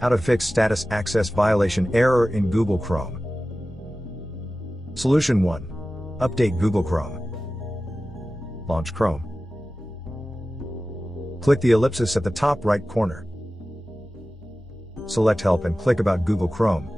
How to fix status access violation error in Google Chrome. Solution 1. Update Google Chrome. Launch Chrome. Click the ellipsis at the top right corner. Select Help and click About Google Chrome.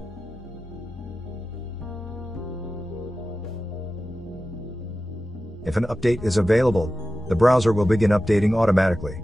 If an update is available, the browser will begin updating automatically.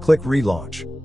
Click Relaunch.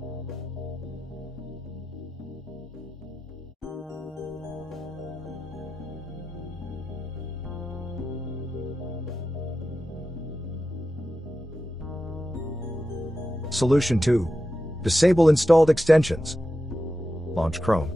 Solution 2. Disable installed extensions. Launch Chrome.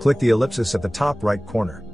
Click the ellipsis at the top right corner.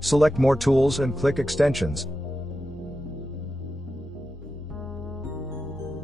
Select More Tools and click Extensions.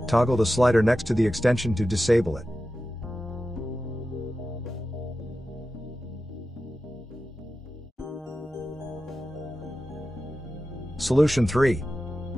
Toggle the slider next to the extension to disable it. Solution 3.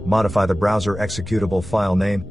Modify the browser executable file name.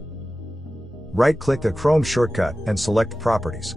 Right-click the Chrome shortcut and select Properties.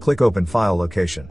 Click Open File Location.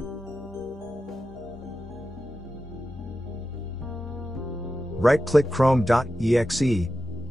Right-click Chrome.exe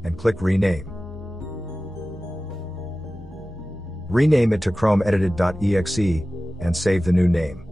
and click Rename. Rename it to ChromeEdited.exe and save the new name.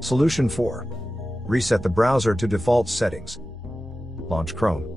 Solution 4. Reset the browser to default settings. Launch Chrome.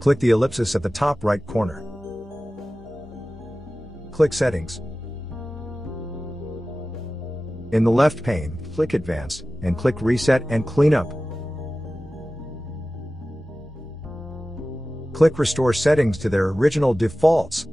Click the ellipsis at the top right corner. Click Settings. In the left pane, click Advanced, and click Reset and Cleanup. Click Restore settings to their original defaults.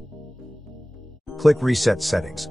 Click Reset Settings.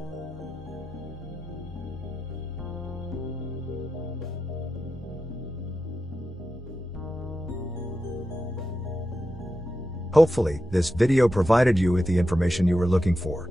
Hopefully, this video provided you with the information you were looking for.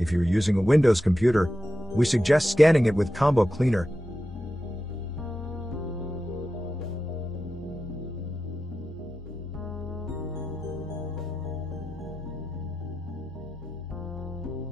If you're using a Windows computer, we suggest scanning it with Combo Cleaner.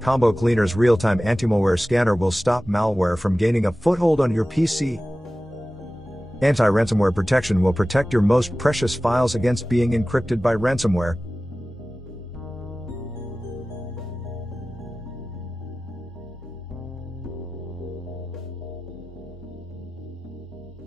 Combo Cleaner's real-time anti-malware scanner will stop malware from gaining a foothold on your PC Anti-ransomware protection will protect your most precious files against being encrypted by ransomware.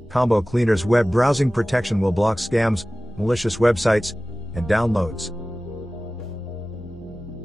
Combo Cleaner's web browsing protection will block scams, malicious websites, and downloads.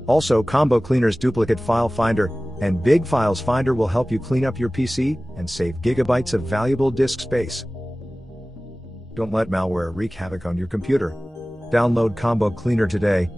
Also, Combo Cleaner's duplicate file finder and Big Files Finder will help you clean up your PC and save gigabytes of valuable disk space. Don't let malware wreak havoc on your computer. Download Combo Cleaner today.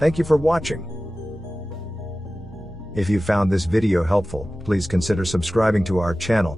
Thank you for watching. If you found this video helpful, please consider subscribing to our channel